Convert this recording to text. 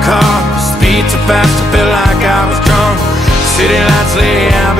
car. Speed so fast, I felt like I was drunk. City lights lay out